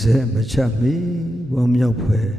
စဲမချမီဝမ်းမြောက်ဖွယ်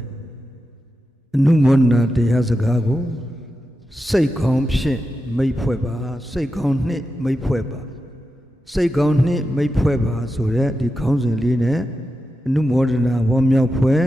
အနုမောဒနာတရားစကားကိုစိတ်ကောင်းဖြင့်မိတ်ဖွဲ့ပါစိတ်ကောင်းနှင့်မိတ်ဖွဲ့ပါစိတ်ကောင်းနှင့်မိတ်ဖွဲ့ပါဆိုတဲ့ဒီခေါင်းစဉ်လေးနဲ့အနုမောဒနာဝမ်းမြောက်ဖွယ်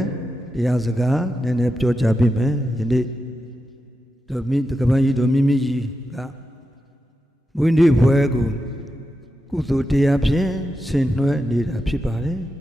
တရားစကားနည်းနည်းပြောကြပြမယ်ယနေ့တို့မိတကပန်းကြီးတို့မိမိကြီးကဝိနည်းဘွယ်ကိုကုသိုလ်တရားဖြင့်ဆင်နွှဲနေတာဖြစ်ပါတယ်။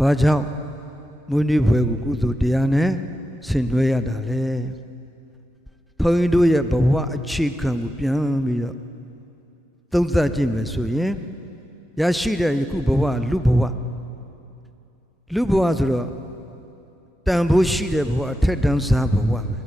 ဘာကြောင့်ဝိနည်းဘွယ်ကိုကုသိုလ်တရားနဲ့ဆင်နွှဲရတာလဲ။ဘုန်းကြီးတို့ရဲ့ဘဝအခြေခံကိုပြန်ပြီးတော့သုံးသပ်ကြည့်မယ်ဆိုရင်ရရှိတဲ့ယခုဘဝလူဘဝလူဘဝဆိုတော့တန်ဖိုးရှိတဲ့ဘဝအထက်တန်းစားဘဝပဲ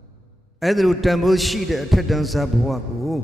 ။အဲ့ဒါလိုတန်ဖိုးရှိတဲ့အထက်တန်းစားဘဝကို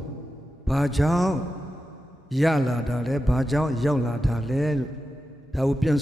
ဘာကြောင့်ရလာတာလဲဘာကြောင့်ရောက်လာတာလဲလို့ဒါကိုပြန်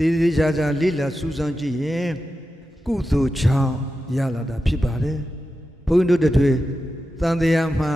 တည်တည်ချာချာလေ့လာစူးစမ်းကြည့်ရင်ကုသိုလ်ချောင်းရလာတာဖြစ်ပါတယ်ဘုန်းကြီးတို့တွေတန်တရားမှာ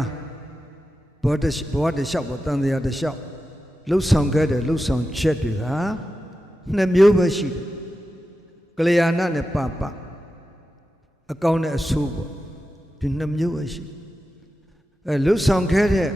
ဘောတဘဝတလျှောက်ဘောတန်တရားတလျှောက်လှုပ်ဆောင်ခဲ့တဲ့လှုပ်ဆောင်ချက်တွေကနှစ်မျိုးပဲရှိတယ်ကလျာဏနဲ့ပပအကောင်းနဲ့အဆိုးပေါ့ဒီနှစ်မျိုးပဲရှိတယ်အဲလှုပ်ဆောင်ခဲ့တဲ့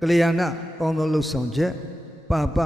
ကလျာဏကောင်းသောလှုပ်ဆောင်ချက်ပပ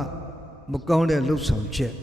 မကောင်းတဲ့လှုပ်ဆောင်ချက်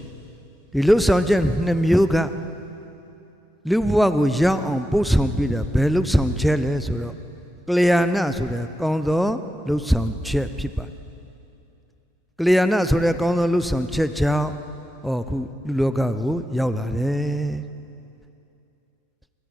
ဒီလှုပ်ဆောင်ချက်နှစ်မျိုးကလူဘဝကိုရောက်အောင်ပို့ဆောင်ပြတာဘယ်လှုပ်ဆောင်ချက်လဲဆိုတော့ကလျာဏဆိုတဲ့ကောင်းသောလှုပ်ဆောင်ချက်ဖြစ်ပါတယ်ကလျာဏဆိုတဲ့ကောင်းသောလှုပ်ဆောင်ချက်ကြောင့်ဟောအခုလူလောကကို ရောက်လာတယ်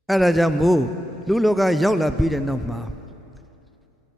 အဲ့ဒါကြောင့်မို့လူလောကရောက်လာပြီးတဲ့နောက်မှာ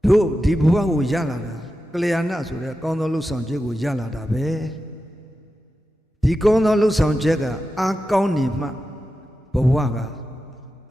တို့ဒီဘဝကိုရလာတာကလျာဏဆိုတဲ့ကောင်းသောလှုပ်ဆောင်ချက်ကိုရလာတာပဲ ဒီကောင်းသောလှုပ်ဆောင်ချက်ကအာကောင်းနေမှဘဝက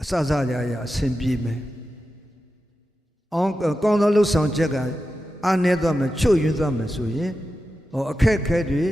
အစစရရအဆင်ပြေမယ်အောင်ကောင်းသောလှုပ်ဆောင်ချက်ကအာနေသွားမယ်ချွတ်ယွင်းသွားမယ်ဆိုရင်ဟောအခက်ခဲတွေ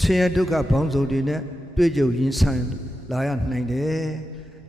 ဆင်းရဲဒုက္ခဘောင်းစုံတွေနဲ့တွေ့ကြုံရင်ဆိုင်လာရနိုင်တယ်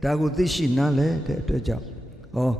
ဒါကိုသိရှိနားလဲတဲ့အတွက်ကြောင့်ဟော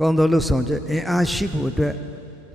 ကောင်းသောလှုပ်ဆောင်ချက်အင်အားရှိဖို့အတွက်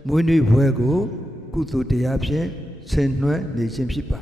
မွေးနေ့ဘွယ်ကို ကုသိုလ်တရားဖြင့်ဆင်နွှဲနေခြင်းဖြစ်ပါ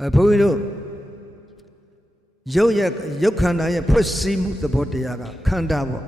အဲဘုန်းကြီးတို့ရုပ်ရဲ့ရုပ်ခန္ဓာရဲ့ဖွဲ့စည်းမှုသဘောတရားကခန္ဓာပေါ့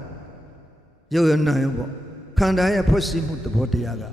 ရုပ်ရနာရောပေါ့ခန္ဓာရဲ့ဖွဲ့စည်းမှုသဘောတရားက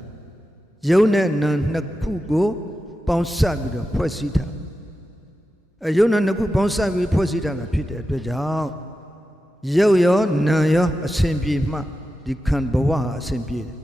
ရုပ်နဲ့နာနှစ်ခုကိုပေါင်းစပ်ပြီးတော့ဖွဲ့စည်းထားအဲရုပ်နာနှစ်ခုပေါင်းစပ်ပြီးဖွဲ့စည်းထားတာဖြစ်တဲ့အတွက်ကြောင့်ရုပ်ရောနာရောအစဉ်ပြေမှဒီခန္ဓာဘဝဟာအစဉ်ပြေတယ်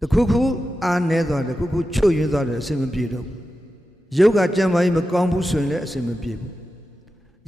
တခုခုအားနေသွားတယ်တခုခုချုပ်ရင်းသွားတယ်အစဉ်မပြေတော့ဘူး ရုပ်ကကြံမာကြီးမကောင်းဘူးဆိုရင်လည်းအစဉ်မပြေဘူး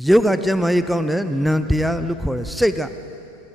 ရုပ်ကကြံမာကြီးကောင်းတယ်နံတရားလို့ခေါ်တယ်စိတ်က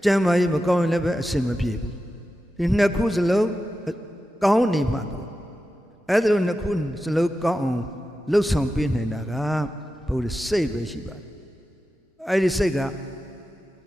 ကြံမာကြီးမကောင်းရင်လည်းပဲအစဉ်မပြေဘူးဒီနှစ်ခုစလုံးကောင်းနေမှတော့အဲ့ဒါလိုနှစ်ခုစလုံးကောင်းအောင်လှုပ်ဆောင်ပေးနိုင်တာကဘုရားစိတ်ပဲရှိပါတယ်အဲ့ဒီစိတ်က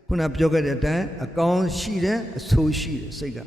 ခုနပြောခဲ့တဲ့အတိုင်းအကောင်းရှိတယ်အဆိုးရှိတယ်စိတ်က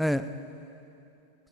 အဲ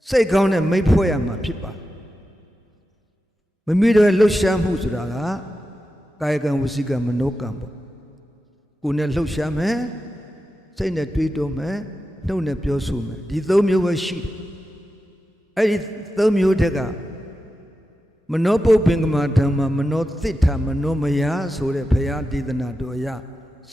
စိတ်ကောင်းတဲ့မိတ်ဖွဲ့ရမှာဖြစ်ပါ မမိတော့လှုပ်ရှားမှုဆိုတာကကာယကံဝစီကံမနောကံပေါ့ကိုယ်နဲ့လှုပ်ရှားမယ်စိတ်နဲ့တွေးတောမယ်နှုတ်နဲ့ပြောဆိုမယ်ဒီသုံးမျိုးပဲရှိတယ်အဲ့ဒီသုံးမျိုးတက်ကမနောပုပ္ပင်္ဂမဓမ္မမနောသစ္ထာမနောမယဆိုတဲ့ဘုရားဒေသနာတော်အရ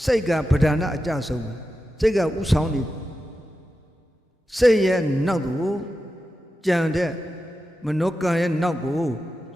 စိတ်ကပဓာနာအကြဆုံးပဲစိတ်ကဥဆောင်နေစိတ်ရဲ့နောက်ကိုကြံတဲ့မနောကံရဲ့နောက်ကို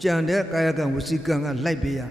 ကြံတဲ့ကာယကံဝစီကံကလိုက်ပေးရ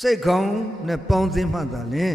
စိတ်ကောင်းနဲ့ပေါင်းသင်းမှသာလင်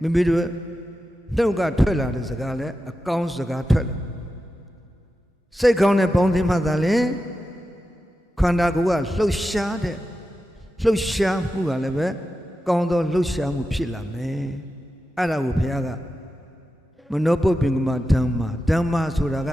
မိမိတို့နှုတ်ကထွက်လာတဲ့စကားလဲအကောင်းစကားထွက်လာစိတ်ကောင်းနဲ့ပေါင်းသင်းမှသာလင်ခန္ဓာကိုယ်ကလှုပ်ရှားတဲ့လှုပ်ရှားမှုကလည်းပဲကောင်းသောလှုပ်ရှားမှုဖြစ်လာမယ်အဲ့ဒါကိုဘုရားကမနောပုပ္ပင်္ဂမဓမ္မဓမ္မဆိုတာက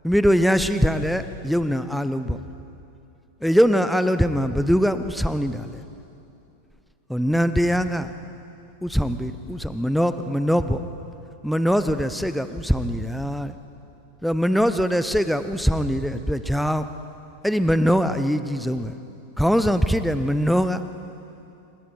မိမိတို့ရရှိထားတဲ့ယုံနာအလုံးပေါ့ အဲယုံနာအလုံးထဲမှာဘသူကဥဆောင်နေတာလဲဟိုနံတရားကဥဆောင်ပေးဥဆောင်မနောမနောပေါ့မနောဆိုတဲ့စိတ်ကဥဆောင်နေတာတဲ့အဲ့တော့မနောဆိုတဲ့စိတ်ကဥဆောင်နေတဲ့အတွက်ကြောင့်အဲ့ဒီမနောကအရေးကြီးဆုံးပဲခေါင်းဆောင်ဖြစ်တဲ့မနောက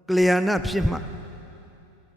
ကလျာဏဖြစ်မှ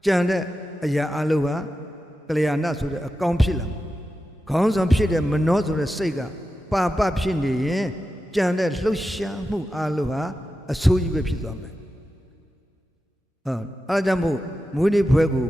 ကြံတဲ့အရာအလုံးကကလျာဏဆိုတဲ့အကောင်းဖြစ်လာခေါင်းဆောင်ဖြစ်တဲ့မနောဆိုတဲ့စိတ်ကပပါပဖြစ်နေရင် ကြံတဲ့လှုပ်ရှားမှုအလိုဟာအဆိုးကြီးပဲဖြစ်သွားမယ်ဟာအဲဒါကြောင့်မို့မွေးနေ့ဖွဲကို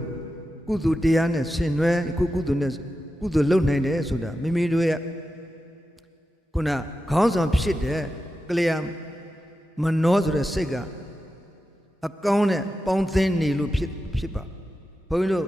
ကုသိုလ်တရားနဲ့ဆင်နွှဲကုကုသိုလ်နဲ့ကုသိုလ်လုပ်နိုင်တယ်ဆိုတာမိမိတို့ရဲ့ခုနခေါင်းဆောင်ဖြစ်တဲ့ကလျာမနောဆိုတဲ့စိတ်ကအကောင်းနဲ့ပေါင်းသင်းနေလို့ဖြစ်ဖြစ်ပါဘုန်းကြီးတို့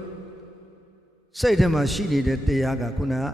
စိတ်ထဲမှာရှိနေတဲ့တရားကခုနက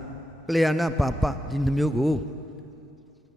ကလျာဏပါပဒီနှမျိုးကို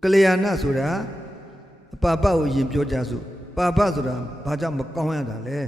ကလျာဏဆိုတာအပါပကိုယင်ပြောကြစို့ပါပဆိုတာဘာကြောင့်မကောင်းရတာလဲ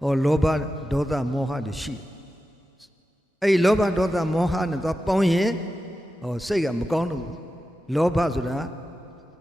ဟောလောဘဒေါသမောဟတွေရှိအဲ့ဒီလောဘဒေါသမောဟနဲ့တော့ပေါင်းရင်ဟောစိတ်ကမကောင်းတော့ဘူးလောဘဆိုတာ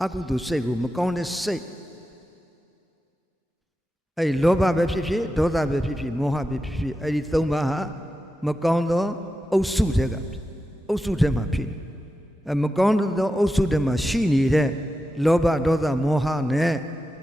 အကုသိုလ်စိတ်ကိုမကောင်းတဲ့စိတ်အဲ့ဒီလောဘပဲဖြစ်ဖြစ်ဒေါသပဲဖြစ်ဖြစ်မောဟပဲဖြစ်ဖြစ်အဲ့ဒီသုံးပါးဟာမကောင်းသောအုပ်စုတဲ့ကအုပ်စုထဲမှာဖြစ်နေအဲ မကောင်းသောအုပ်စုထဲမှာရှိနေတဲ့လောဘဒေါသမောဟနဲ့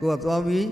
ကိုယ်ကသွားပြီး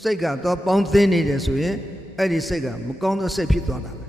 စိတ်ကတော့ပေါင်းသင်းနေတယ်ဆိုရင်အဲ့ဒီစိတ်ကမကောင်းသောစိတ်ဖြစ်သွားတာပဲ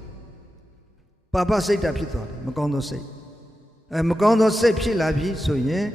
ပါပစိတ်တာဖြစ်သွားတယ်မကောင်းသောစိတ်အဲမကောင်းသောစိတ်ဖြစ်လာပြီဆိုရင်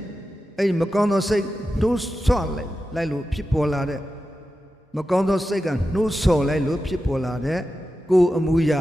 အဲ့ဒီမကောင်းသောစိတ်တိုးဆွလိုက်လိုက်လို့ဖြစ်ပေါ်လာတဲ့မကောင်းသောစိတ်ကနှိုးဆော်လိုက်လို့ဖြစ်ပေါ်လာတဲ့ကိုယ်အမူအရာ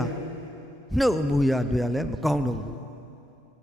နှုတ်အမူအရာတွေကလည်းမကောင်းတော့ဘူး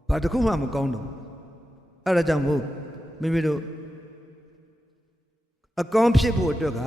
ဘာတစ်ခုမှမကောင်းတော့ဘူး အဲ့ဒါကြောင့်မို့မိမိတို့အကောင်းဖြစ်ဖို့အတွက်က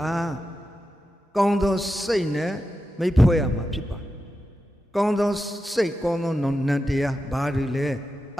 ကောင်းသောစိတ်နဲ့မိတ်ဖွဲ့ရမှာဖြစ်ပါတယ်။ကောင်းသောစိတ်ကောင်းသောနံတရားဘာတွေလဲ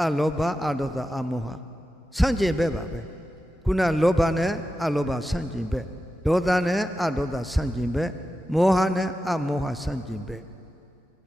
အလောဘအဒေါသအမောဟဆန့်ကျင်ဘက်ပါပဲ။ခုနလောဘနဲ့အလောဘဆန့်ကျင်ဘက်ဒေါသနဲ့အဒေါသဆန့်ကျင်ဘက်မောဟနဲ့အမောဟဆန့်ကျင်ဘက်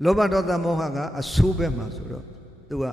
လောဘဒေါသမောဟကအဆိုးဘက်မှာဆိုတော့သူက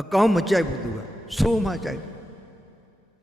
အကောင်းမကြိုက်ဘူးသူက ဆိုးမှကြိုက်တယ်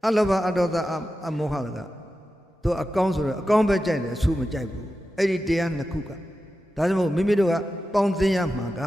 အလောဘအဒေါသအမောဟကသူအကောင်းဆိုတော့အကောင်းပဲကြိုက်တယ်အဆိုးမကြိုက်ဘူးအဲ့ဒီတရားနှစ်ခုကဒါကြောင့်မို့မိမိတို့ကပေါင်းသင်းရမှာက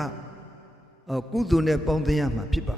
အော်ကုသိုလ်နဲ့ပေါင်းသင်းရမှာဖြစ်ပါ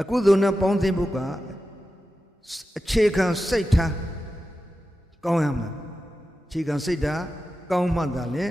အကုသိုလ်နဲ့ပေါင်းသင်းဖို့ကအခြေခံစိတ်ထားကောင်းရမှာအခြေခံစိတ်ဓာတ်ကောင်းမှသာလေ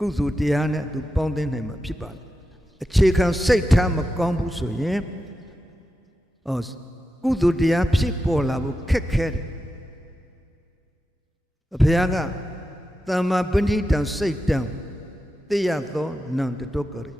ကုသိုလ်တရားနဲ့သူပေါင်းသင်းနိုင်မှာဖြစ်ပါတယ်အခြေခံစိတ်ထားမကောင်းဘူးဆိုရင် အော်ကုသိုလ်တရားဖြစ်ပေါ်လာဖို့ခက်ခဲတယ်အဖေကသမ္မာပဏိတံစိတ်တံတိယသောနံတတောကရိ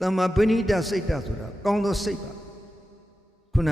သမ္မာပဏိတစိတ်တဆိုတာကောင်းသောစိတ်ပါခုန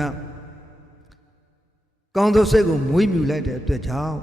ကောင်းသောစိတ်ကိုမွေးမြူလိုက်တဲ့အတွက်ကြောင့်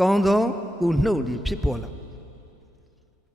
ကောင်းသောကိုနှုတ်ဒီဖြစ်ပေါ်လာ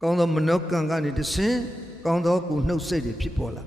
ကောင်းသောမနောကံကနေတဆင်းကောင်းသောကိုနှုတ်စိတ်တွေဖြစ်ပေါ်လာ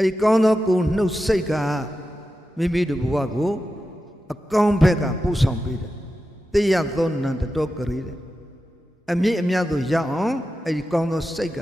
အဲဒီကောင်းသောကိုနှုတ်စိတ်ကမိမိတို့ဘဝကိုအကောင်းဘက်ကပို့ဆောင်ပေးတယ်တေယသောနန္တတောကလေးတဲ့အမြင့်အမြတ်သို့ရောက်အောင်အဲ့ဒီကောင်းသောစိတ်က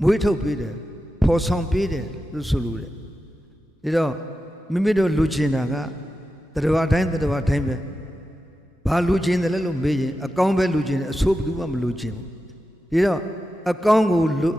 မွေးထုတ်ပေးတယ်ဖော်ဆောင်ပေးတယ်လို့ဆိုလို့တယ်ဒါတော့မိမိတို့လူချင်တာကတရားတိုင်းတရားတိုင်းပဲဘာလူချင်တယ်လဲလို့မေးရင်အကောင်းပဲလူချင်တယ်အဆိုးဘယ်သူမှမလူချင်ဘူးဒါတော့အကောင်းကိုလူ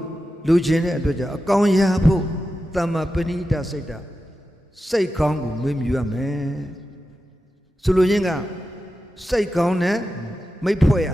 လူချင်တဲ့အတွက်ကြောင့်အကောင်းရဖို့တမ္မာပဏိတစိတ်တာစိတ်ကောင်းကိုမွေးမြူရမယ်ဆိုလိုရင်းကစိတ်ကောင်းနဲ့မိတ်ဖွဲ့ရ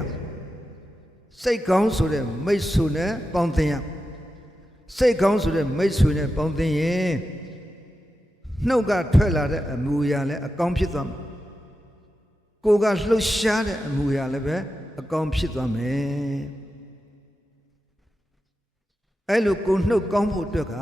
စိတ်ကောင်းဆိုတဲ့မိတ်ဆွေနဲ့ပေါင်းသင်းရစိတ်ကောင်းဆိုတဲ့မိတ်ဆွေနဲ့ပေါင်းသင်းရင်နှုတ်ကထွက်လာတဲ့အမူအရာလည်းအကောင်းဖြစ်သွားမယ်ကိုယ်ကလှုပ်ရှားတဲ့အမူအရာလည်းပဲအကောင်းဖြစ်သွားမယ် အဲ့လိုကိုနှုတ်ကောင်းဖို့အတွက်က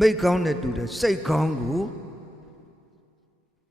မိတ်ကောင်းတဲ့တူတဲ့စိတ်ကောင်းကို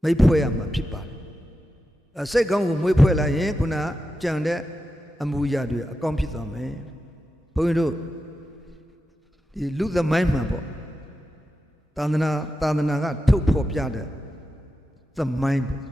မိတ်ဖွဲ့ရမှာဖြစ်ပါတယ်အစိတ်ကောင်းကိုမွေးဖွဲ့လာရင်ခုနကြံတဲ့အမူအရာတွေအကောင်းဖြစ်သွားမယ်ဘုန်းကြီးတို့ဒီလူသမိုင်းမှာပေါ့သာသနာသာသနာကထုတ်ဖော်ပြတဲ့သမိုင်းပေါ့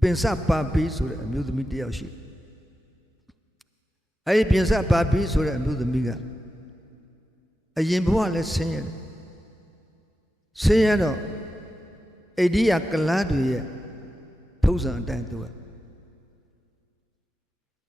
ပင်စပါပီဆိုတဲ့အမျိုးသမီးတယောက်ရှိ အဲဒီပင်စပါပီဆိုတဲ့အမျိုးသမီးကအရင်ဘဝလည်းဆင်းရဲတယ်ဆင်းရဲတော့အိန္ဒိယကလားတွေရဲ့ထုံးစံအတိုင်းသူက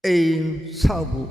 အိမ်ဆောက်ဖို့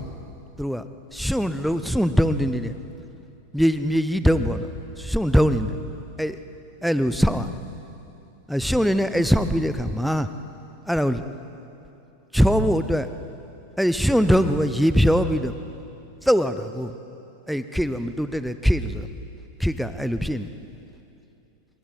သူကရှွန့်လုံးစွန့်တုံးနေနေတယ်မြေမြေကြီးတုံးပေါ့နော်ရှွန့်တုံးနေတယ်အဲ့အဲ့လိုဆောက်အရှွန့်နေနဲ့အဲ့ဆောက်ပြီးတဲ့အခါမှာအဲ့ဒါကိုချောဖို့အတွက် အဲ့ရှွန့်တုံးကိုရေဖြောပြီးတော့သုတ်ရတော့ကိုအဲ့ခေတ်ကမတူတက်တဲ့ခေတ်လို့ဆိုတော့ခေတ်ကအဲ့လိုဖြစ်နေ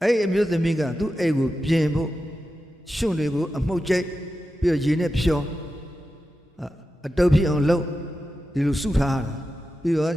အဲ့ဒီအမျိုးသမီးကသူ့အိမ်ကိုပြင်ဖို့ရှွန့်တွေကိုအမှုတ်ကျိတ်ပြီးတော့ရေနဲ့ဖြောအအတုပ်ဖြစ်အောင်လုပ်ဒီလိုစုထားရတာပြီးတော့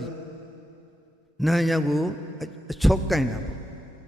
နာယံကိုအအချော့ကင်တာပေါ့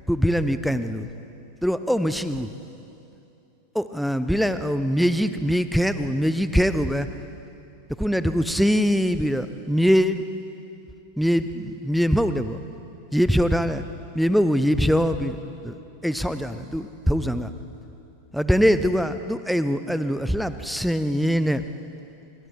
ခုဘီလက်မီကင်တယ်လို့သူတို့ကအုပ်မရှိဘူးအုတ်အာဘီလိုက်ဟိုမြေကြီးမြေခဲကိုမြေကြီးခဲကိုပဲ တစ်ခုနဲ့တစ်ခုစီးပြီးတော့မြေမြေမြေမှုတ်တယ်ပေါ့ရေဖြောထားတယ်မြေမှုတ်ကိုရေဖြောပြီးအိတ်ဆောက်ကြတယ်သူထုံးစံကအဲတနေ့သူကသူ့အိတ်ကိုအဲ့လိုအလှဆင်ရင်းနဲ့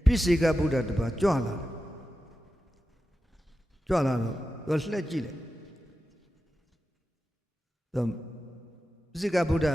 ပိစိကဗုဒ္ဓတပါကြွလာတယ်ကြွလာတော့သူလှက်ကြည့်တယ်သူပိစိကဗုဒ္ဓ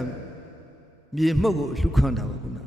မြေမှုတ်ကိုအလှခံတာပါခုန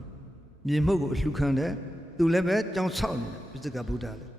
မြေမှုတ်ကိုအလှခံတယ် သူလည်းပဲကြောင်းဆောက်နေတယ်ပိစကဗုဒ္ဓလည်း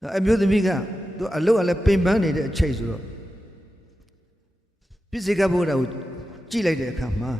ဒါအမျိုးသမီးကသူအလုတ်ကလည်းပင်ပန်းနေတဲ့အချိန်ဆိုတော့ပိစကဗုဒ္ဓကိုကြည့်လိုက်တဲ့အခါမှာ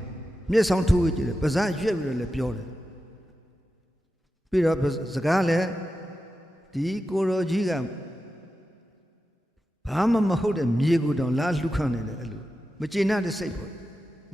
မျက်စောင်းထိုးကြည့်တယ်ပါးစပ်ရွက်ပြီးတော့လည်းပြောတယ်ပြီးတော့စကားလည်းဒီကိုရောကြီးကဘာမှမဟုတ်တဲ့မြေကိုတောင်လာလှခံနေတယ်အဲ့လိုမကျေနပ်တဲ့စိတ်ပေါ့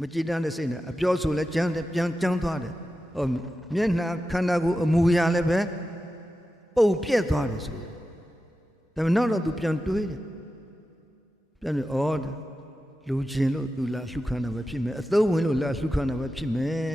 မကြည်တမ်းတဲ့စိတ်နဲ့အပြောဆိုလဲကြမ်းတယ်ပြန်ကြမ်းသွားတယ်ဟော မျက်နှာခန္ဓာကိုယ်အမူအရာလည်းပဲပုတ်ပြက်သွားတယ်ဆိုဒါပေမဲ့နောက်တော့ तू ပြန်တွေးတယ်ပြန်ပြီးဩလူချင်းလို့ तू လာလှုခန္ဓာပဲဖြစ်မယ်အသုံးဝင်လို့လာလှုခန္ဓာပဲဖြစ်မယ်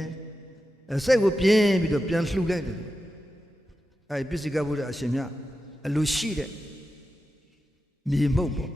အဲစိတ်ကိုပြင်းပြီးတော့ပြန်လှုလိုက်တယ်အဲပစ္စည်းကဘုရားအရှင်မြတ်အလိုရှိတဲ့မြေမှုတ်ပေါ့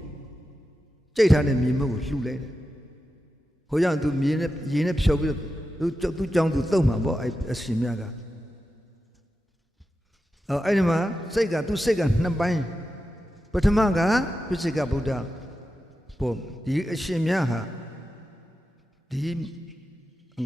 ကြိတ်ထားတဲ့မြေမှုတ်ကိုလှုလိုက်တယ်ဟိုကြောင့်သူမြေနဲ့ရေနဲ့ဖြုတ်ပြီးတော့ သူသူကြောင်းသူတုတ်မှာပေါ့အဲ့အရှင်မြတ်ကအော်အဲ့ဒီမှာစိတ်ကသူစိတ်ကနှစ်ပိုင်းပထမကပစ္စေကဗုဒ္ဓပေါ့ဒီအရှင်မြတ်ဟာဒီ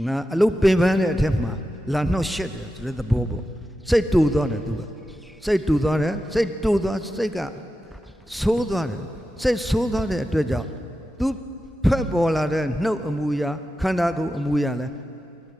ငါအလုတ်ပင်ပန်းတဲ့အထက်မှာလာနှောက်ရှက်တယ်ဆိုတဲ့သဘောပေါ့စိတ်တူသွားတယ်သူကစိတ်တူသွားတယ်စိတ်တူသွားစိတ်ကဆိုးသွားတယ်စိတ်ဆိုးသွားတဲ့အတွက်ကြောင့်သူထွက်ပေါ်လာတဲ့နှုတ်အမူအရာခန္ဓာကိုယ်အမူအရာလဲ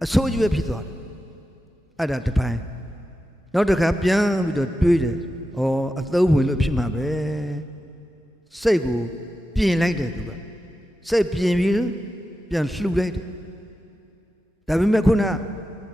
အဆိုးကြီးပဲဖြစ်သွားတယ်အဲ့ဒါတစ်ပိုင်းနောက်တစ်ခါပြန်ပြီးတော့တွေးတယ်ဩအသုံးဝင်လို့ဖြစ်မှာပဲစိတ်ကိုပြင်လိုက်တယ်သူကစိတ်ပြင်ပြီးပြန်လှူလိုက်တယ်ဒါပေမဲ့ခုန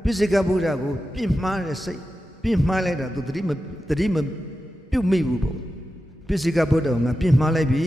ပိစိကဗုဒ္ဓကိုပြင့်မှားတဲ့စိတ်ပြင့်မှားလိုက်တာသူတတိမတတိမပြုတ်မိဘူးပေါ့ပိစိကဗုဒ္ဓကိုငါပြင့်မှားလိုက်ပြီ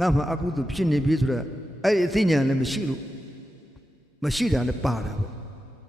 ငါမှအကုသို့ဖြစ်နေပြီဆိုတော့အဲ့ဒီအသိဉာဏ်လည်းမရှိလို့ မရှိတာလည်းပါတာပေါ့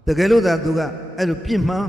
တကယ်လို့သာသူကအဲ့လိုပြင့်မှား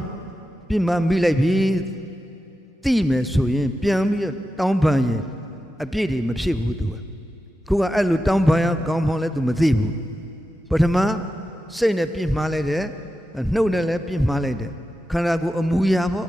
ပြင့်မှားမိလိုက်ပြီသိမယ်ဆိုရင်ပြန်ပြီးတော့တောင်းပန်ရင်အပြည့်တွေမဖြစ်ဘူးသူကခုကအဲ့လိုတောင်းပန်ရကောင်းဖောင်းလဲသူမသိဘူးပထမစိတ်နဲ့ပြင့်မှားလိုက်တယ်နှုတ်နဲ့လည်းပြင့်မှားလိုက်တယ်ခန္ဓာကိုယ်အမူအရာပေါ့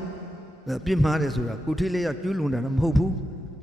ပြင့်မှားတယ်ဆိုတာကုထိလေးရကျူးလွန်တာတော့မဟုတ်ဘူး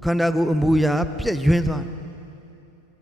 ခန္ဓာကိုယ်အမူအရာပြက်ယွင်းသွားတယ်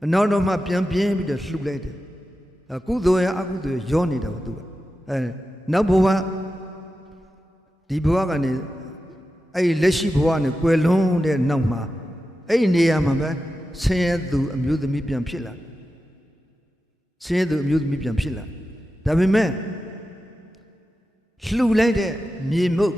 အနောက်တော့မှပြန်ပြင်းပြီးတော့လှုပ်လိုက်တယ်အ ကုသိုလ်ရအကုသိုလ်ရောနေတာပေါ့သူကအဲနောက်ဘဝဒီဘဝကနေအဲ့ဒီလက်ရှိဘဝနဲ့ကွယ်လွန်တဲ့နောက်မှာအဲ့ဒီနေရာမှာပဲဆင်းရဲသူအမျိုးသမီးပြန်ဖြစ်လာဆင်းရဲသူအမျိုးသမီးပြန်ဖြစ်လာဒါပေမဲ့လှူလိုက်တဲ့မြေမုတ်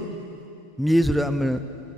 မြေဆိုတော့အမ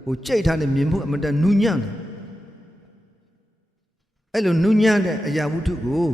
ဟိုကြိတ်ထားတဲ့မြေမုတ်အမတန်နူးညံ့တယ်အဲ့လိုနူးညံ့တဲ့အရာဝတ္ထုကို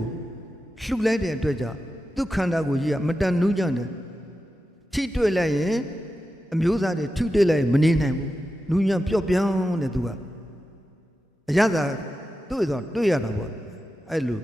လှူလိုက်တဲ့အတွက်ကြောင့်သူခန္ဓာကိုယ်ကြီးကမတန်နူးကြတယ်ထိတွေ့လိုက်ရင်အမျိုးသားတွေထိတွေ့လိုက်မနေနိုင်ဘူးနူးညံ့ပျော့ပြောင်းတဲ့သူကအရသာတွေ့ဆိုတွေ့ရတာပေါ့အဲ့လို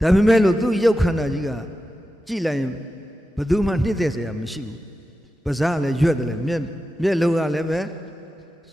ဒါပေမဲ့လို့သူ့ရုပ်ခန္ဓာကြီးကကြည့်လိုက်ရင်ဘယ်သူမှနှိမ့်သက်စရာမရှိဘူးပါးစပ်လည်းရွက်တယ်လည်းမျက်မျက်လုံးကလည်းပဲ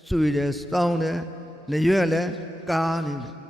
စွေတယ်စောင်းတယ်လျှွက်လည်းကားနေတယ်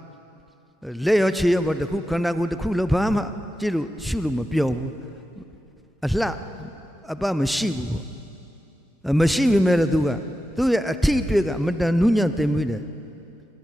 လက်ရောခြေရောပေါ့တစ်ခုခန္ဓာကိုယ်တစ်ခုလုံးဘာမှကြည့်လို့ရှုလို့မပြောဘူးအလှအပမရှိဘူးပေါ့အမရှိပြီမဲ့လို့သူကသူ့ရဲ့အထီးတွေ့ကအမတန်နုညံ့သိမ်မွေးတယ်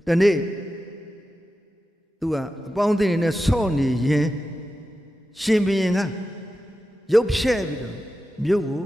တနေ့သူကအပေါင်းအသင်းတွေနဲ့ဆော့နေရင်ရှင်ဘုရင်ကရုပ်ဖြဲ့ပြီးတော့မြို့ကို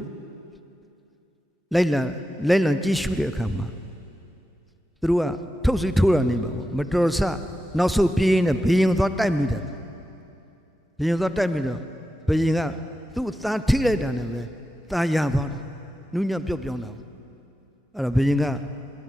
လိုက်လာလိုက်လံကြည့်ရှုတဲ့အခါမှာသူတို့ကထုတ်စီထိုးတာနေမှာပေါ့မတော်ဆ နောက်ဆုတ်ပြေးနေဘယင်သွားတိုက်မိတယ်ဘယင်သွားတိုက်မိတော့ဘယင်ကသူ့အသားထိလိုက်တာနဲ့ပဲตาရသွားတယ်နူးညံ့ပျော့ပြောင်းတာပေါ့အဲ့တော့ဘယင်က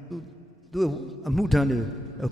သူသူ့အမှုထမ်းတယ်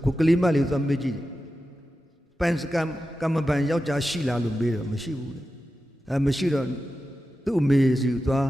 ကိုကလေးမလေးသွားမေးကြည့်တယ်ပန်စကမ်ကမ္မပန်ယောက်ျားရှိလားလို့မေးတော့မရှိဘူးလေအဲမရှိတော့သူ့အမေစီကိုသွား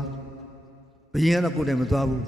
ဘယင်ကတော့ကိုယ်တိုင်မသွားဘူး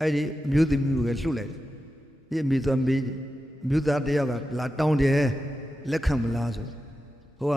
အဲ့ဒီအမျိုးသမီးကိုလည်းလှုပ်လိုက်တယ်ဒီအမေသွားမေးတယ်အ မျိုးသားတစ်ယောက်ကလာတောင်းတယ်လက်ခံမလားဆိုဟိုက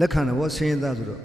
လက်ခံတယ်ဗောဆင်းရဲသားဆိုတော့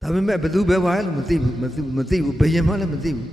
ဒါပေမဲ့ဘယ်သူပဲပါလဲလို့မသိဘူးမသိဘူးမသိဘူးဘယင်မှလည်းမသိဘူး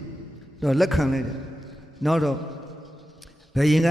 တော့လက်ခံလိုက်တယ်နောက်တော့ဘယင်က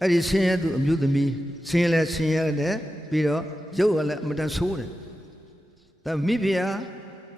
အဲ့ဒီဆင်းရဲသူအမျိုးသမီးဆင်းရဲလဲဆင်းရဲတယ်ပြီးတော့ရုပ်ကလည်းအမတန်ဆိုးတယ်ဒါမိဖုရား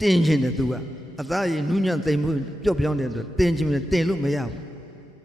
တင်ခြင်းတယ်သူကအသားရည်နူးညံ့သိမ်မှုပျော့ပြောင်းတဲ့အတွက်တင်ခြင်းနဲ့တင်လို့မရဘူး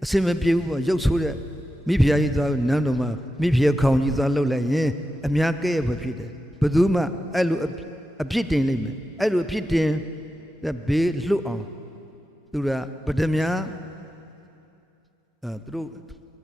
အစင်မပြေဘူးပေါ့ရုပ်ဆိုးတဲ့မိဖုရားကြီးသွားနန်းတော်မှာမိဖုရားခေါင်ကြီးသွားလှုပ်လိုက်ရင်အများကဲ့ရဲ့ပဲဖြစ်တယ်ဘယ်သူမှအဲ့လိုအအပြစ်တင်လိုက်မယ်အဲ့လိုအပြစ်တင်တဲ့ဘေးလွတ်အောင်သူကပဒမြာအဲသူတို့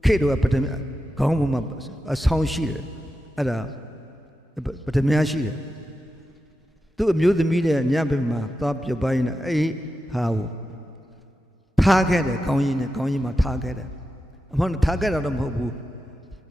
ခေတ်တော့ပဒမြာခေါင်းပေါ်မှာအဆောင်ရှိတယ်အဲ့ဒါပဒမြာရှိတယ်သူ့အမျိုးသမီးတဲ့ညဘက်မှာသွားပြပိုင်းနေအဲ့ဒီဟာကို ထားခဲ့တယ်ခေါင်းရင်းနဲ့ခေါင်းရင်းမှာထားခဲ့တယ်အမှန်တော့ထားခဲ့တာတော့မဟုတ်ဘူး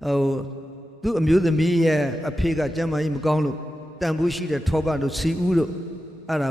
ဟိုသူ့အမျိုးသမီးရဲ့အဖေကကျမ်းမာကြီးမကောင်းလို့တန်ဖိုးရှိတဲ့ထောပတို့စီဦးတို့အဲ့ဒါ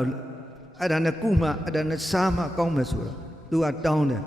အဲ့ဒါနဲ့ကုမှအဲ့ဒါနဲ့စားမှကောင်းမယ်ဆိုတော့သူကတောင်းတယ်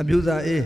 အမျိုးသားအေး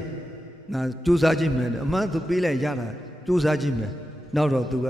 ငါစူးစမ်းကြည့်မယ်တဲ့အမှန်သူပေးလိုက်ရတာစူးစမ်းကြည့်မယ်နောက်တော့သူက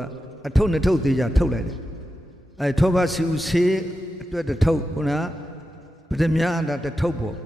အထုပ်နှစ်ထုပ်သေးကြထုတ်လိုက်တယ်အဲထောပစီဦးဆေးအတွက်တစ်ထုပ်ခုနပဒမြအတာတစ်ထုပ်ပေါ့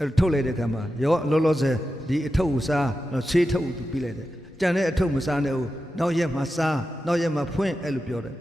အဲ့ထုတ်လိုက်တဲ့ခါမှာရောလောလောဆယ်ဒီအထုပ်ကိုစားတော့ဆေးထုပ်ကိုသူပေးလိုက်တယ်ကြံတဲ့အထုပ်မစားနဲ့ဦးနောက်ရက်မှာစားနောက်ရက်မှာဖွင့်အဲ့လိုပြောတယ်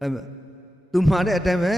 အဲ့မဲ့သူမှားတဲ့အတိုင်းပဲ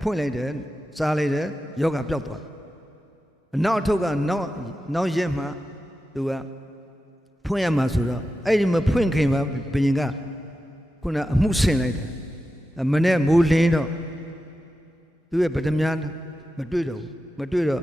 ဖွင့်လိုက်တယ်စားလိုက်တယ်ယောဂပျောက်သွားတယ်နောက်အထုပ်ကနောက်နောက်ရက်မှာသူကဖွင့်ရမှာဆိုတော့အဲ့ဒီမဖွင့်ခင်မှာဘယင်ကခုနအမှုဆင်လိုက်တယ်အမနဲ့မိုးလင်းတော့သူရဲ့ဗဒမြားမတွေ့တော့ဘူးမတွေ့တော့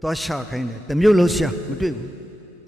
သွားရှာခိုင်းတယ်တမျိုးလုံးရှာမတွေ့ဘူး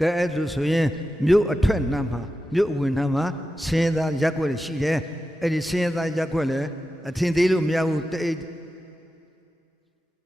ကဲအဲ့လိုဆိုရင်မြို့အထွက်နားမှာမြို့အဝင်နားမှာဆင်းရဲသားရက်ွက်တွေရှိတယ်အဲ့ဒီဆင်းရဲသားရက်ွက်လည်းအထင်သေးလို့မရဘူးတိတ်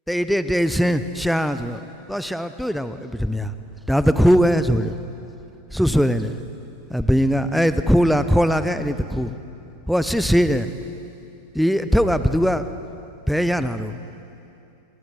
တိတ်တဲ့တိတ်ဆင်းရှာဆိုတော့သွားရှာတော့တွေ့တာပေါ့အဲ့ဗဒမြားဒါသခိုးပဲဆိုတော့ဆွဆွဲလိုက်တယ်အဲဘယင်ကအဲ့သခိုးလာခေါ်လာခဲ့အဲ့ဒီသခိုးဟိုကစစ်ဆေးတယ်ဒီအထုပ်ကဘသူကဘဲရတာတော့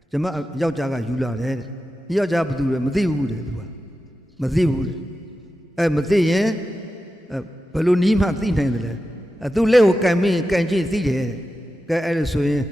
ကျမယောက်ျားကယူလာတယ်တဲ့ ဒီယောက်ျားဘသူလဲမသိဘူးတဲ့သူကမသိဘူးတဲ့အဲမသိရင်အဲဘယ်လိုနီးမှသိနိုင်တယ်လဲအဲသူလက်ကိုကင်မင်းကင်ကြည့်သိတယ်တဲ့ကဲအဲ့လိုဆိုရင်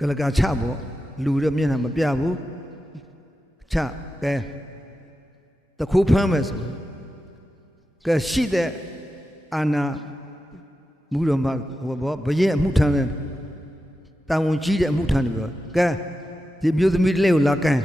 ကလကာချပေါ့လူတော့မျက်နှာမပြဘူးချကဲတခုဖမ်းမယ်ဆိုကဲရှိတဲ့အာနာမူတော်မှာဟိုဘောဘရင်အမှုထမ်းတဲ့တာဝန်ကြီးတဲ့အမှုထမ်းတယ်ပြောကဲဒီမျိုးသမီးလေးကိုလာကန်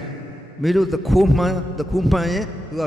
မင်းတို့သခိုးမှန်းသခိုးမှန်းရဲ့သူက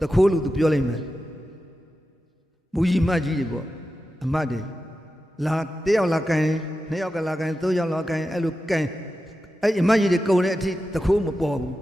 သခိုးလို့သူပြောလိုက်မယ်မူကြီးမကြီးတွေပေါ့အမတ်တွေလာတယောက်လာကန်နှစ်ယောက်ကလာကန်သုံးယောက်လာကန်အဲ့လိုကန်အဲ့အမတ်ကြီးတွေကုံတဲ့အထိသခိုးမပေါ်ဘူး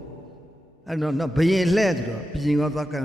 အဲ့တော့တော့ဘရင်လှဲ့ဆိုတော့ဘရင်ကသွားကန်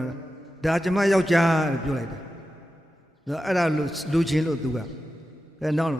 ဒါကျမယောက်ျားလို့ပြောလိုက်တယ်နော်အဲ့ဒါလူလူချင်းလို့သူကကဲနောက်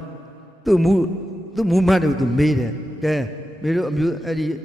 သူ့မူသူ့မူမတ်တွေကိုသူမေးတယ်ကဲမင်းတို့အမျိုးအဲ့ဒီအ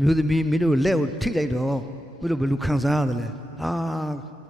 မျိုးသမီးမင်းတို့လက်ကိုထိလိုက်တော့မင်းတို့ဘယ်လိုခံစားရတယ်လဲဟာ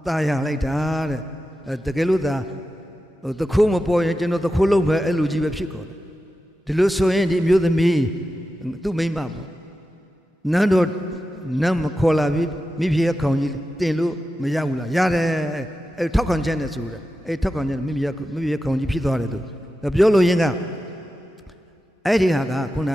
ตาရလိုက်တာတဲ့အဲတကယ်လို့သာဟိုတခိုးမပေါ်ရင်ကျွန်တော်တခိုးလုံးပဲအဲ့လိုကြီးပဲဖြစ်ကုန်တယ်ဒီလိုဆိုရင်ဒီအမျိုးသမီးသူ့မိန်းမပေါ့နန်းတော်နန်းမခေါ်လာပြီးမိဖုရားခေါင်ကြီးတင်လို့မရဘူးလားရတယ်အဲထောက်ခံချက်နဲ့ဆိုတယ်အဲထောက်ခံချက်နဲ့မိဖုရားမိဖုရားခေါင်ကြီးဖြစ်သွားတယ်သူပြောလို့ရင်းကအဲ့ဒီဟာကခုန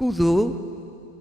ကုသိုလ်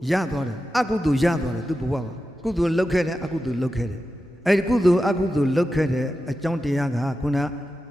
ရသွားတယ်အကုသိုလ်ရသွားတယ်သူဘဝမှာကုသိုလ်လုပ်ခဲ့တယ်အကုသိုလ်လုပ်ခဲ့တယ်အဲ့ဒီကုသိုလ်အကုသိုလ်လုပ်ခဲ့တဲ့အကြောင်းတရားကခုန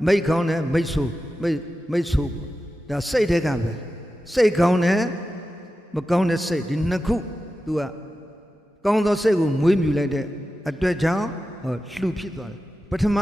မိတ်ကောင်းတဲ့မိတ်ဆိုးမိတ်မိတ်ဆိုးဒါစိတ်တဲ့ကပဲစိတ်ကောင်းတဲ့မကောင်းတဲ့စိတ်ဒီနှစ်ခုသူကကောင်းသောစိတ်ကိုမွေးမြူလိုက်တဲ့အတွက်ကြောင့်ဟောလှူဖြစ်သွားတယ်ပထမ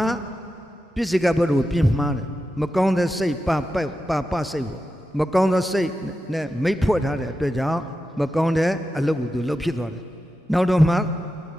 ပြစ္ဆေကဘတ်ကိုပြင်မှားတယ်မကောင်းတဲ့စိတ်ပါပပါပစိတ်ပေါ့မကောင်းသောစိတ်နဲ့မိတ်ဖွဲ့ထားတဲ့အတွက်ကြောင့် မကောင်းတဲ့အလုပ်ကိုသူလုပ်ဖြစ်သွားတယ်နောက်တော့မှ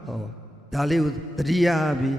ဟောဒါလေးကိုတတိယပြီး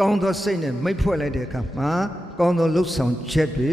ကောင်းသောစိတ်နဲ့မိတ်ဖွဲ့လိုက်တဲ့အခါမှာကောင်းသောလှုပ်ဆောင်ချက်တွေ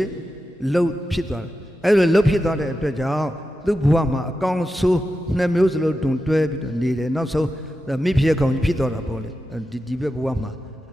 လှုပ်ဖြစ်သွားတယ်အဲ့လိုလှုပ်ဖြစ်သွားတဲ့အတွက်ကြောင့်သူ့ဘဝမှာအကောင်ဆိုးနှစ်မျိုးစလုံးတွန်တွဲပြီးတော့နေတယ်နောက်ဆုံးဒါမိဖြစ်ကောင်ကြီးဖြစ်သွားတာပေါ့လေဒီဒီဘက်ဘဝမှာ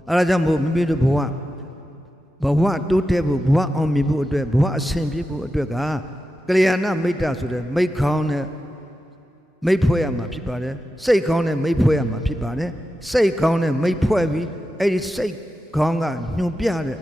အဲဒါကြောင့်မို့မိမိတို့ဘဝဘဝတိုးတက်ဖို့ဘဝအောင်မြင်ဖို့အတွက်ဘဝအဆင်ပြေဖို့အတွက်ကကလျာဏမိတ်တာဆိုတဲ့မိတ်ခေါင်းနဲ့ မိတ်ဖွဲ့ရမှာဖြစ်ပါတယ်စိတ်ကောင်းတဲ့မိတ်ဖွဲ့ရမှာဖြစ်ပါတယ်စိတ်ကောင်းတဲ့မိတ်ဖွဲ့ပြီးအဲ့ဒီစိတ်ကောင်းကညွန်ပြတဲ့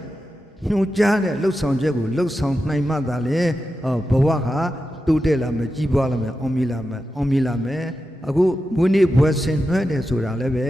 ညွန်ကြားတဲ့လှုပ်ဆောင်ချက်ကိုလှုပ်ဆောင်နိုင်မှသာလေဟောဘဝဟာတိုးတက်လာမယ်ကြီးပွားလာမယ်အောင်မြင်လာမယ်အောင်မြင်လာမယ်အခုမွေးနေ့ဘွယ်ဆင်နွှဲတယ်ဆိုတာလည်းပဲ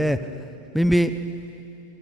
မိမိ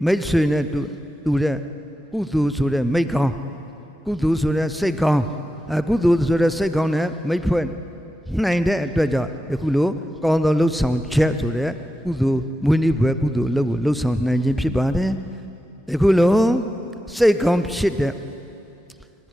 မိတ်ဆွေနဲ့တူတူတဲ့ကုသိုလ်ဆိုတဲ့မိတ်ကောင်းကုသိုလ်ဆိုတဲ့စိတ်ကောင်းအကုသိုလ်ဆိုတဲ့စိတ်ကောင်းနဲ့မိတ်ဖွဲ့ နိုင်တဲ့အတွက်ကြောင့်ယခုလိုကောင်းသောလှုပ်ဆောင်ချက်ဆိုတဲ့ကုသိုလ်မွေးနေ့ဘွယ်ကုသိုလ်အလုပ်ကိုလှုပ်ဆောင်နိုင်ခြင်းဖြစ်ပါတယ်ယခုလိုစိတ်ကောင်းဖြစ်တဲ့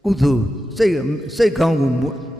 ကုသိုလ်စိတ်စိတ်ကောင်းကို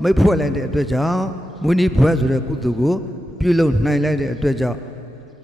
မိတ်ဖွဲ့လိုက်တဲ့အတွက်ကြောင့်မွေးနေ့ဘွယ်ဆိုတဲ့ကုသိုလ်ကိုပြုလုပ်နိုင်လိုက်တဲ့အတွက်ကြောင့်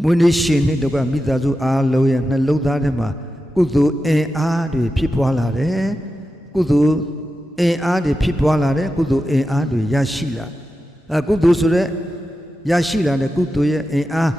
မွေးနေ့ရှင်နှစ်တော့ကမိသားစုအားလုံးရဲ့နှလုံးသားထဲမှာကုသိုလ်အင်အားတွေဖြစ်ပွားလာတယ်ကုသိုလ်အင်အားတွေဖြစ်ပွားလာတယ်ကုသိုလ်အင်အားတွေရရှိလာ အကုသိုလ်ဆိုတဲ့ရရှိလာတဲ့ကုသိုလ်ရဲ့အင်အား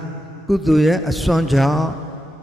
ကုသိုလ်ရဲ့အစွမ်းကြောင့်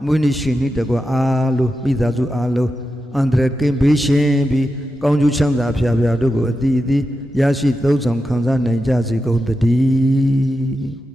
မွေးနေ့ရှင်နှစ်တကွာအားလုံးမိသားစုအားလုံးအန္တရာယ်ကင်းပေးရှင်ပြီးကောင်းကျိုးချမ်းသာဖျားဖျားတို့ကိုအတိအသီးရရှိသုံးဆောင်ခံစားနိုင်ကြစေကုန်သတည်း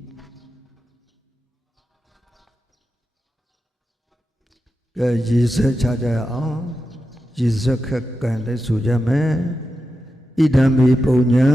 ကဲရေစက်ချကြရအောင်ရေစက်ခက်ကံလည်းဆိုကြမယ်ဣဒံမေပုံညာ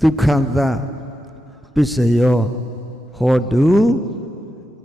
ဒုက္ခသပစ္စယောဟောတု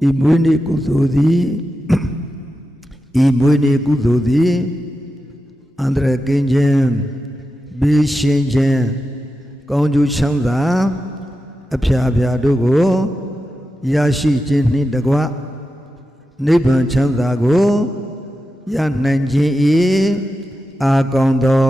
ဤမွေးနေ့ကုသိုလ်သည်ဤမွေးနေ့ကုသိုလ်သည်အန္တရာယ်ကင်းခြင်းဘေးရှင်းခြင်းကောင်းကျိုးချမ်းသာအဖျားဖျားတို့ကိုရရှိခြင်းနှင့်တကွနိဗ္ဗာန်ချမ်းသာကိုရနိုင်ခြင်း၏အာကောင်းသော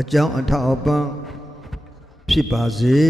အကြောင်းအထောက်အပံ့ ဖြစ်ပါစေ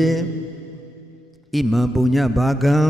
ဣမံပုညဘာကံ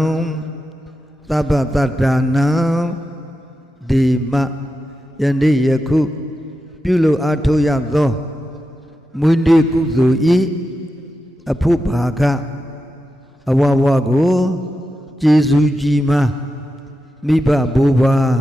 သဗ္ဗတတ္တနာဒီမယနေ့ယခု ပြုလို့အားထုတ်ရသောမွေးနေ့ကုသိုလ်ဤအဖို့ဘာကအဝဝကိုကျေစုကြည်မှာမိဘဘိုးဘွား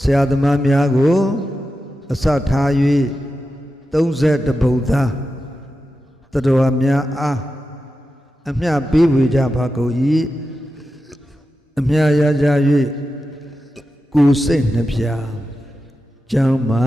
ဆရာသမားများကို အစထား၍30ဗုဒ္ဓ တတော်များအားအမျှပေးဝေကြပါကုန်၏အမျှရကြ၍ကိုယ်စိတ်နှပြကျမ်းမာ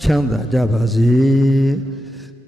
ချမ်းသာကြပါစေ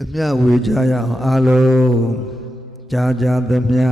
အမျှဝေကြရအောင်အားလုံးကြာကြာသမျှ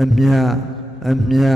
အမျှအမျှ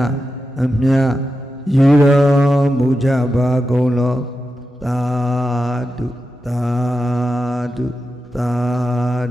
အမျှယူတော်မူကြပါကုန်လောသာဓုသာဓုသာ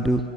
ဓု